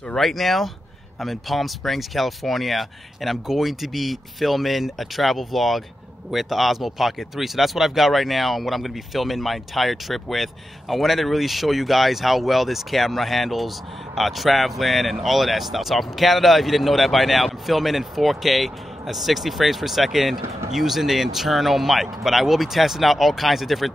So right now, I'm in Palm Springs, California, and I'm going to be filming a travel vlog with the Osmo Pocket 3. So that's what I've got right now and what I'm going to be filming my entire trip with. I wanted to really show you guys how well this camera handles uh, traveling and all of that stuff. So I'm from Canada, if you didn't know that by now. I'm filming in 4K at 60 frames per second using the internal mic. But I will be testing out all kinds of different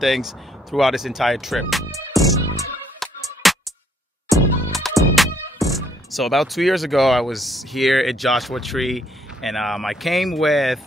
things throughout this entire trip. So about two years ago, I was here at Joshua Tree, and um, I came with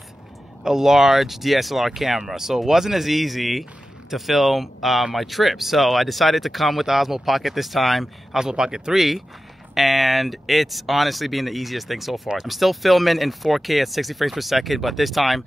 a large DSLR camera. So it wasn't as easy to film uh, my trip. So I decided to come with Osmo Pocket this time, Osmo Pocket 3, and it's honestly been the easiest thing so far. I'm still filming in 4K at 60 frames per second, but this time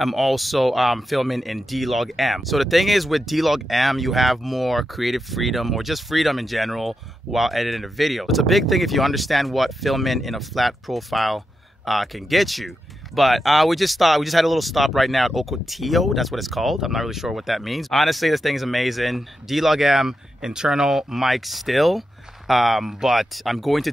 I'm also um, filming in D-Log M. So the thing is with D-Log M, you have more creative freedom or just freedom in general while editing a video. It's a big thing if you understand what filming in a flat profile uh, can get you. But uh, we just thought we just had a little stop right now at Ocotillo. That's what it's called. I'm not really sure what that means. Honestly, this thing is amazing. D-Log M internal mic still, um, but I'm going to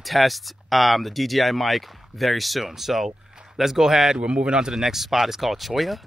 test um, the DJI mic very soon. So let's go ahead. We're moving on to the next spot. It's called Cholla.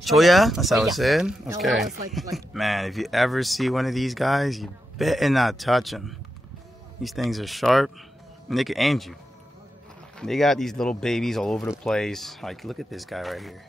Cholla, That's how it's said? Okay. Man, if you ever see one of these guys, you better not touch them. These things are sharp and they can aim you. They got these little babies all over the place. Like, look at this guy right here.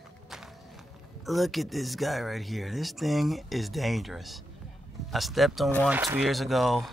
Look at this guy right here. This thing is dangerous. I stepped on one two years ago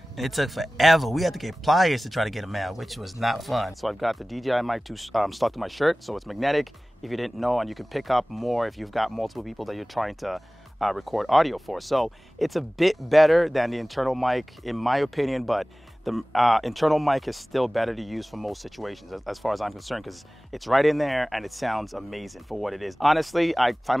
it took forever. We had to get pliers to try to get them out, which was not fun. So I've got the DJI Mic 2 um, stuck to my shirt, so it's magnetic if you didn't know, and you can pick up more if you've got multiple people that you're trying to uh, record audio for. So it's a bit better than the internal mic, in my opinion, but the uh, internal mic is still better to use for most situations as, as far as I'm concerned because it's right in there and it sounds amazing for what it is. Honestly, I find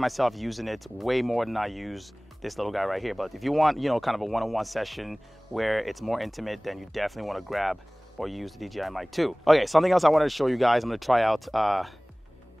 myself using it way more than I use this little guy right here. But if you want, you know, kind of a one-on-one -on -one session where it's more intimate, then you definitely want to grab or use the DJI Mic 2. Okay, something else I wanted to show you guys. I'm going to try out uh,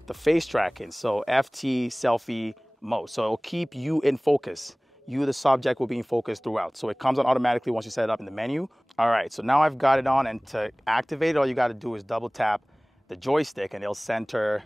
the face tracking. So FT selfie mode. So it'll keep you in focus. You, the subject, will be in focus throughout. So it comes on automatically once you set it up in the menu. All right, so now I've got it on and to activate it, all you got to do is double tap the joystick and it'll center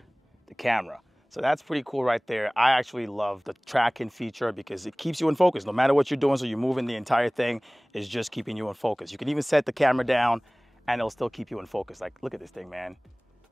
the camera. So that's pretty cool right there. I actually love the tracking feature because it keeps you in focus. No matter what you're doing, so you're moving the entire thing is just keeping you in focus. You can even set the camera down and it'll still keep you in focus. Like, look at this thing, man.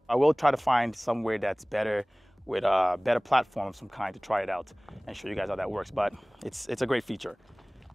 I will try to find somewhere that's better with a better platform of some kind to try it out and show you guys how that works. But it's, it's a great feature.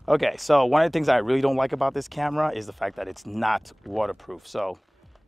Okay, so one of the things I really don't like about this camera is the fact that it's not waterproof. So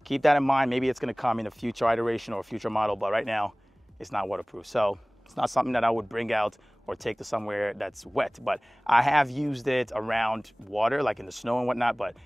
keep that in mind. Maybe it's gonna come in a future iteration or a future model, but right now it's not waterproof. So it's not something that I would bring out or take to somewhere that's wet. But I have used it around water, like in the snow and whatnot, but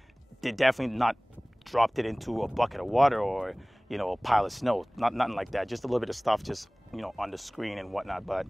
did definitely not dropped it into a bucket of water or, you know, a pile of snow. Not nothing like that. Just a little bit of stuff just, you know, on the screen and whatnot. But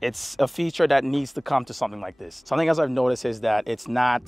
it's a feature that needs to come to something like this. Something else I've noticed is that it's not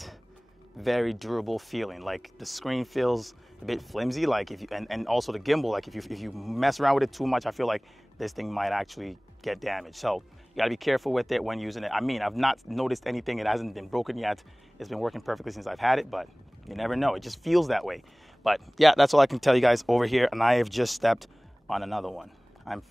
very durable feeling. Like the screen feels a bit flimsy, like if you, and, and also the gimbal, like if you, if you mess around with it too much, I feel like this thing might actually get damaged. So you gotta be careful with it when using it. I mean, I've not noticed anything. It hasn't been broken yet. It's been working perfectly since I've had it, but you never know. It just feels that way. But yeah, that's all I can tell you guys over here. And I have just stepped on another one. I'm,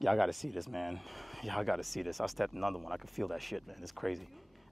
y'all gotta see this, man. Y'all gotta see this. I stepped another one. I can feel that shit, man. It's crazy.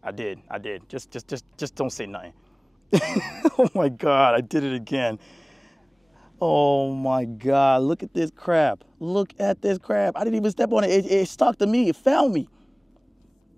I did, I did. Just, just, just, just don't say nothing. oh my God, I did it again. Oh my God, look at this crap. Look at this crap. I didn't even step on it. It, it stuck to me. It found me.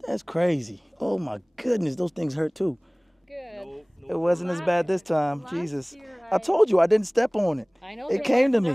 That's crazy. Oh my goodness, those things hurt too. Good. No, no, it wasn't as bad this time. Jesus. I, I, told you I didn't step on it. I know. It came to me.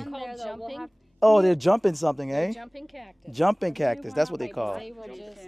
Oh, they're jumping something, eh? Jumping cactus. Jumping cactus. That's what they call it.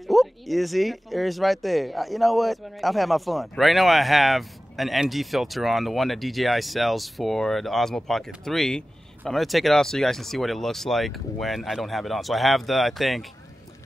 Whoop, you see? It's right there. Yeah. You know what? Right I've had my fun. Right now I have an ND filter on, the one that DJI sells for the Osmo Pocket 3. I'm going to take it off so you guys can see what it looks like when I don't have it on. So I have the, I think,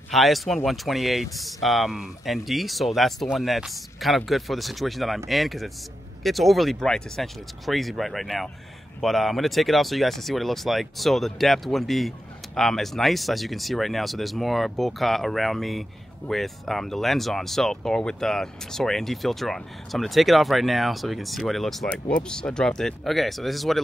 highest one, 128 um, ND. So that's the one that's kind of good for the situation that I'm in because it's it's overly bright, essentially. It's crazy bright right now. But uh, I'm gonna take it off so you guys can see what it looks like. So the depth wouldn't be um, as nice as you can see right now. So there's more bokeh around me with um, the lens on, so or with the sorry ND filter on. So I'm gonna take it off right now so we can see what it looks like. Whoops, I dropped it. Okay, so this is what it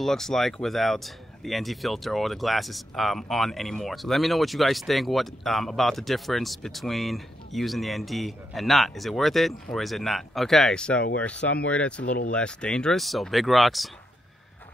looks like without the ND filter or the glasses um, on anymore. So let me know what you guys think what um, about the difference between using the ND and not. Is it worth it or is it not? Okay, so we're somewhere that's a little less dangerous. So big rocks,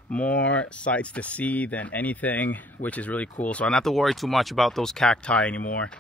more sights to see than anything, which is really cool. So I don't have to worry too much about those cacti anymore,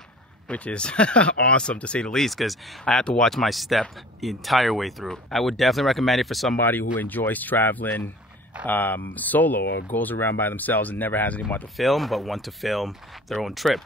which is awesome to say the least, because I have to watch my step the entire way through. I would definitely recommend it for somebody who enjoys traveling um, solo or goes around by themselves and never has anyone to film, but want to film their own trip.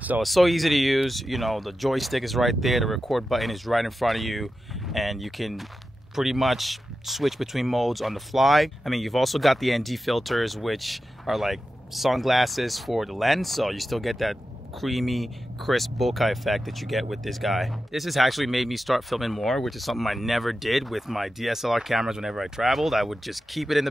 So it's so easy to use. You know, the joystick is right there. The record button is right in front of you. And you can pretty much switch between modes on the fly. I mean, you've also got the ND filters, which are like sunglasses for the lens. So you still get that creamy, crisp bokeh effect that you get with this guy. This has actually made me start filming more, which is something I never did with my DSLR cameras whenever I traveled. I would just keep it in the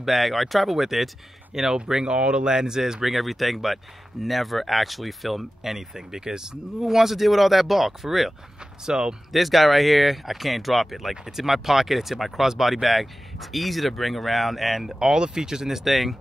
bag, or I travel with it, you know, bring all the lenses, bring everything, but never actually film anything because who wants to deal with all that bulk, for real? So this guy right here, I can't drop it. Like it's in my pocket, it's in my crossbody bag. It's easy to bring around and all the features in this thing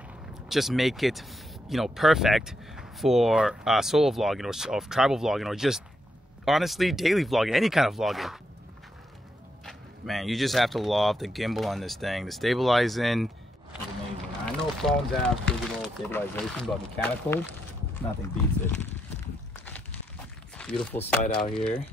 just make it, you know, perfect for uh, solo vlogging or, or travel vlogging or just honestly daily vlogging, any kind of vlogging. Man, you just have to love the gimbal on this thing. The stabilizing amazing. I know phones have digital stabilization, but mechanical, nothing beats it. Beautiful sight out here.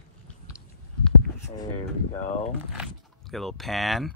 There we go. Get a little pan.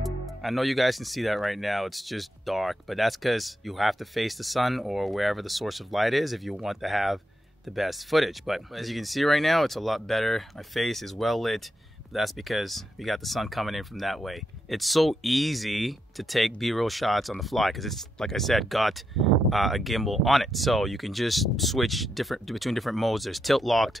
I know you guys can see that right now. It's just dark, but that's because you have to face the sun or wherever the source of light is if you want to have the best footage. But as you can see right now, it's a lot better. My face is well lit. That's because we got the sun coming in from that way. It's so easy to take B-roll shots on the fly because it's, like I said, got uh, a gimbal on it. So you can just switch different between different modes. There's tilt locked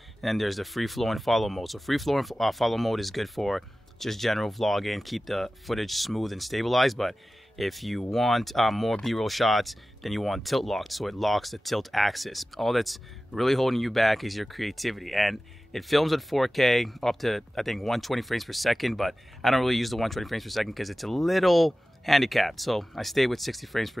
and there's the free flow and follow mode. So free flow and uh, follow mode is good for just general vlogging, keep the footage smooth and stabilized. But if you want um, more B-roll shots, then you want tilt locked, so it locks the tilt axis. All that's really holding you back is your creativity. And it films at 4K up to, I think, 120 frames per second, but I don't really use the 120 frames per second because it's a little handicapped. So I stay with 60 frames per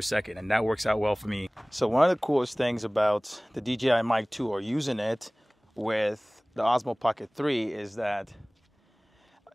second, and that works out well for me. So one of the coolest things about the DJI Mic 2 or using it with the Osmo Pocket 3 is that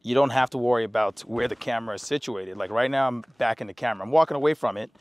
you don't have to worry about where the camera is situated. Like right now, I'm back in the camera. I'm walking away from it,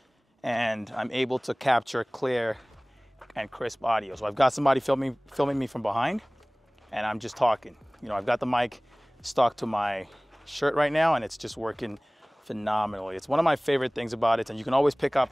and I'm able to capture clear and crisp audio. So I've got somebody filming filming me from behind, and I'm just talking. You know, I've got the mic stuck to my shirt right now, and it's just working phenomenally. It's one of my favorite things about it, and you can always pick up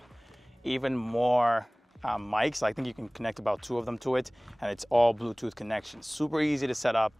even more um, mics. I think you can connect about two of them to it, and it's all Bluetooth connection. Super easy to set up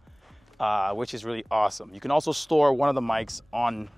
uh, which is really awesome. You can also store one of the mics on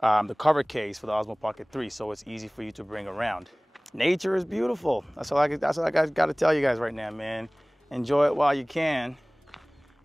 um, the cover case for the Osmo Pocket 3, so it's easy for you to bring around. Nature is beautiful. That's all I, that's all I got to tell you guys right now, man. Enjoy it while you can.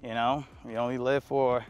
You know, we only live for a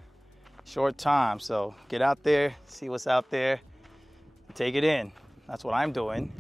short time, so get out there, see what's out there, take it in. That's what I'm doing.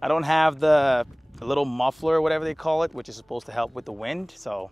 I don't have the, the little muffler or whatever they call it, which is supposed to help with the wind, so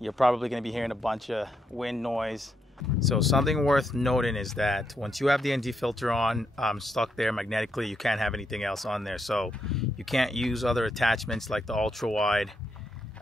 you're probably going to be hearing a bunch of wind noise. So something worth noting is that once you have the ND filter on um, stuck there magnetically, you can't have anything else on there. So you can't use other attachments like the ultra wide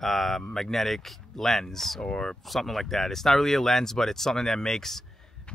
uh, magnetic lens or something like that. It's not really a lens, but it's something that makes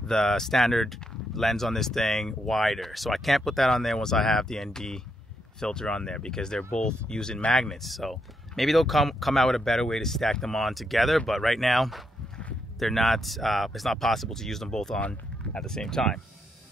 the standard lens on this thing wider. So I can't put that on there once I have the ND filter on there because they're both using magnets. So Maybe they'll come come out with a better way to stack them on together, but right now they're not. Uh, it's not possible to use them both on at the same time.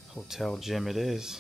Hotel gym it is.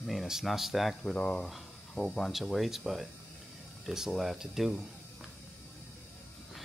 I mean, it's not stacked with a whole bunch of weights, but this will have to do.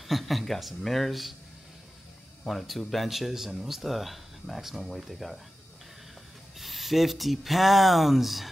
got some mirrors, one or two benches, and what's the maximum weight they got? 50 pounds.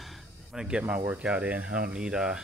I'm gonna get my workout in. I don't need a uh,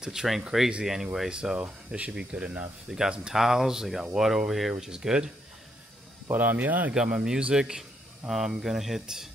to train crazy anyway, so this should be good enough. They got some towels, they got water over here, which is good. But um, yeah, I got my music. I'm gonna hit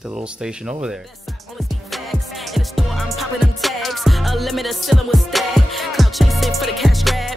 the little station over there.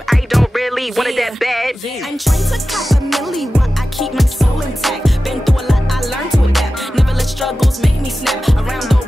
I don't really want it that bad. I'm trying to cop a milli while I keep my soul intact. Been through a lot, I learned to adapt. Never let struggles make me snap. Around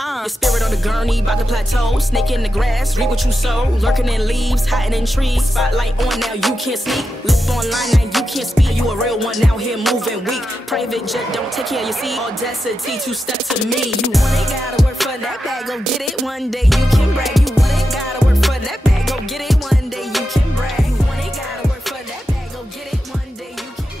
your spirit on the gurney, by the plateau. Snake in the grass, read what you sow. Lurking in leaves, hiding in trees. Spotlight on now, you can't sneak. Lip online, now you can't speak. You a real one out here moving weak. Private jet, don't take care of your. Audacity, two step to me. You want it, gotta work for that bag. Go get it one day, you can brag. You want it, gotta work for that bag. Go get it one day, you can brag. You want it, gotta work for that bag. Go get it one day, you can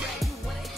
brag.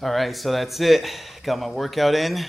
All right, so that's it. Got my workout in.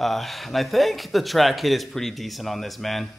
Uh, and I think the track hit is pretty decent on this, man.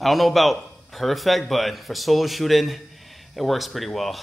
I don't know about perfect, but for solo shooting, it works pretty well.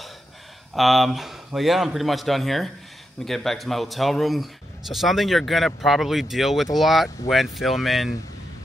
Um, well, yeah, I'm pretty much done here. Let me get back to my hotel room. So something you're gonna probably deal with a lot when filming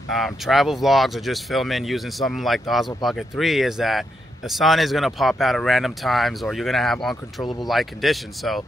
um, travel vlogs or just filming using something like the Osmo Pocket 3 is that the sun is gonna pop out at random times or you're gonna have uncontrollable light conditions. So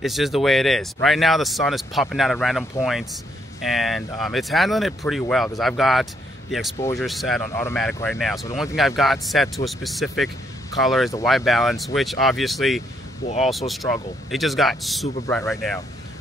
it's just the way it is. Right now the sun is popping out at random points and um, it's handling it pretty well because I've got the exposure set on automatic right now. So the only thing I've got set to a specific color is the white balance, which obviously will also struggle. It just got super bright right now.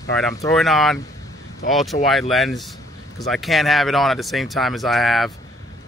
All right, I'm throwing on the ultra wide lens because I can't have it on at the same time as I have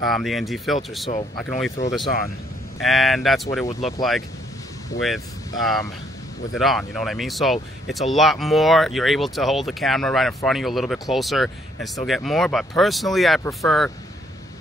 um, the ND filter. So I can only throw this on. And that's what it would look like with um, with it on, you know what I mean? So it's a lot more. You're able to hold the camera right in front of you a little bit closer and still get more. But personally, I prefer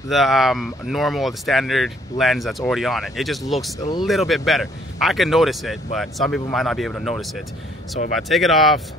the um, normal, the standard lens that's already on it. It just looks a little bit better. I can notice it, but some people might not be able to notice it. So if I take it off,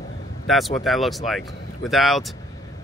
that's what that looks like without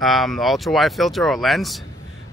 um, the ultra wide filter or lens,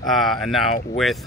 uh, and now with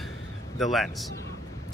the lens.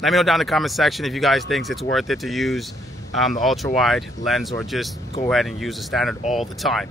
Let me know down in the comment section if you guys think it's worth it to use um, the ultra wide lens or just go ahead and use the standard all the time.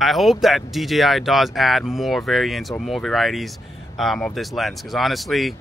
I hope that DJI does add more variants or more varieties um, of this lens because honestly,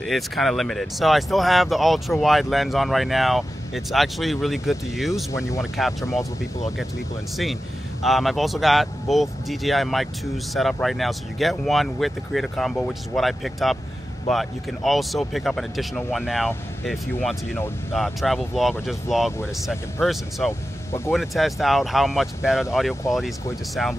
it's kind of limited. So I still have the ultra wide lens on right now. It's actually really good to use when you want to capture multiple people or get to people in scene. Um, I've also got both DJI Mic 2s set up right now. So you get one with the creator combo, which is what I picked up but you can also pick up an additional one now if you want to, you know, uh, travel vlog or just vlog with a second person. So we're going to test out how much better the audio quality is going to sound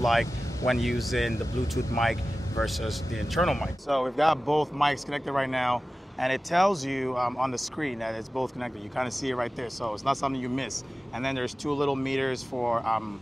like when using the Bluetooth mic versus the internal mic. So we've got both mics connected right now and it tells you um, on the screen that it's both connected. You kind of see it right there. So it's not something you miss. And then there's two little meters for um,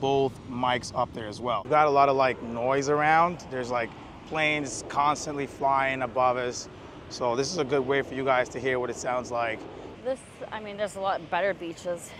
both mics up there as well. We've got a lot of like noise around. There's like planes constantly flying above us. So this is a good way for you guys to hear what it sounds like. This, I mean, there's a lot better beaches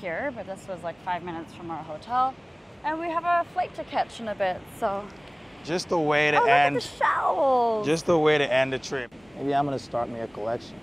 here, but this was like five minutes from our hotel. And we have a flight to catch in a bit, so. Just the way to oh, end. Look at the shells. Just the way to end the trip. Maybe I'm gonna start me a collection.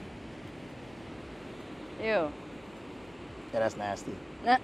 Ew. Yeah, that's nasty. Nah.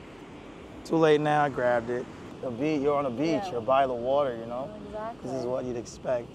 Too late now, I grabbed it. The beach, you're on a beach, yeah. you're by the water, you know? Exactly. This is what you'd expect.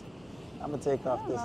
I'm gonna take off this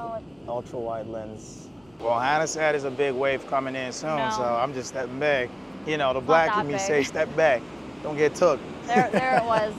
ultra wide lens. Well, Hannah said there's a big wave coming in soon, no. so I'm just stepping back. You know, the black in me big. say step back. Don't get took. There, there it was.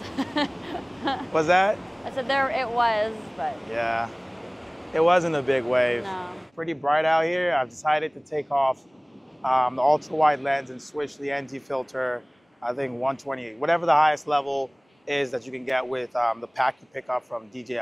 was that? I said there it was, but. Yeah, it wasn't a big wave. No. Pretty bright out here. I've decided to take off um, the ultra wide lens and switch the ND filter, I think 128, whatever the highest level is that you can get with um, the pack you pick up from DJI.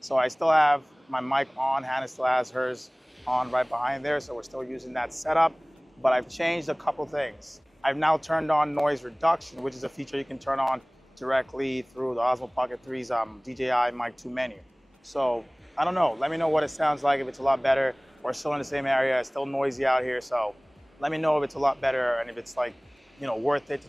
So I still have my mic on, Hannah still has hers on right behind there, so we're still using that setup, but I've changed a couple things. I've now turned on noise reduction, which is a feature you can turn on directly through the Osmo Pocket 3's um, DJI Mic 2 menu. So I don't know, let me know what it sounds like, if it's a lot better. We're still in the same area, it's still noisy out here, so let me know if it's a lot better and if it's like, you know, worth it to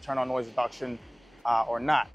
turn on noise reduction uh, or not.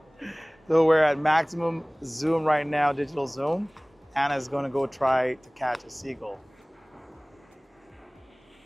So we're at maximum zoom right now, digital zoom. Anna's gonna go try to catch a seagull.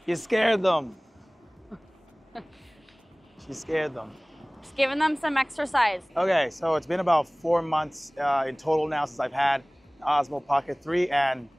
You scared them. she scared them. Just giving them some exercise. Okay, so it's been about four months uh, in total now since I've had Osmo Pocket 3 and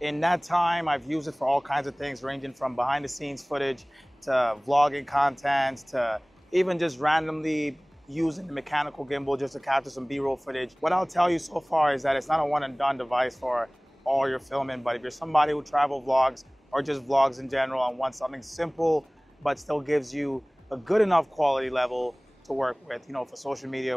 in that time I've used it for all kinds of things ranging from behind the scenes footage to vlogging content to even just randomly using the mechanical gimbal just to capture some B-roll footage. What I'll tell you so far is that it's not a one and done device for all your filming, but if you're somebody who travel vlogs or just vlogs in general and wants something simple but still gives you a good enough quality level to work with, you know, for social media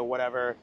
or whatever,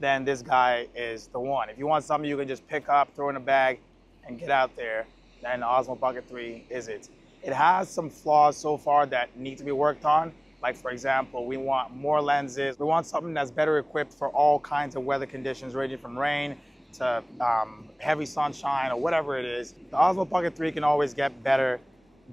then this guy is the one. If you want something you can just pick up, throw in a bag, and get out there, then the Osmo Pocket 3 is it. It has some flaws so far that need to be worked on. Like for example, we want more lenses. We want something that's better equipped for all kinds of weather conditions, ranging from rain to um, heavy sunshine or whatever it is. The Osmo Pocket 3 can always get better,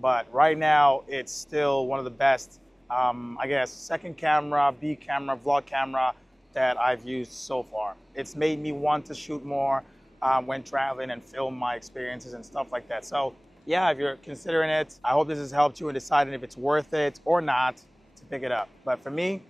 but right now it's still one of the best, um, I guess, second camera, B camera, vlog camera that I've used so far. It's made me want to shoot more um, when traveling and film my experiences and stuff like that. So yeah, if you're considering it, I hope this has helped you in deciding if it's worth it or not pick it up. But for me,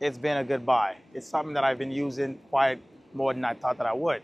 it's been a good buy. It's something that I've been using quite more than I thought that I would.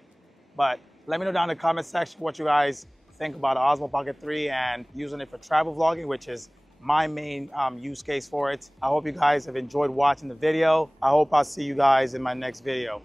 But let me know down in the comment section what you guys think about Osmo Pocket 3 and using it for travel vlogging, which is my main um, use case for it. I hope you guys have enjoyed watching the video. I hope I'll see you guys in my next video.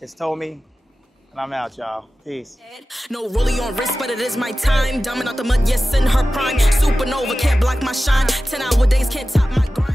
It's Tomi, and I'm out, y'all. Peace. No rollie on wrist, but it is my time. Dumbing out the mud, yes, in her prime. Supernova can't block my shine. 10 hour days can't top my grind.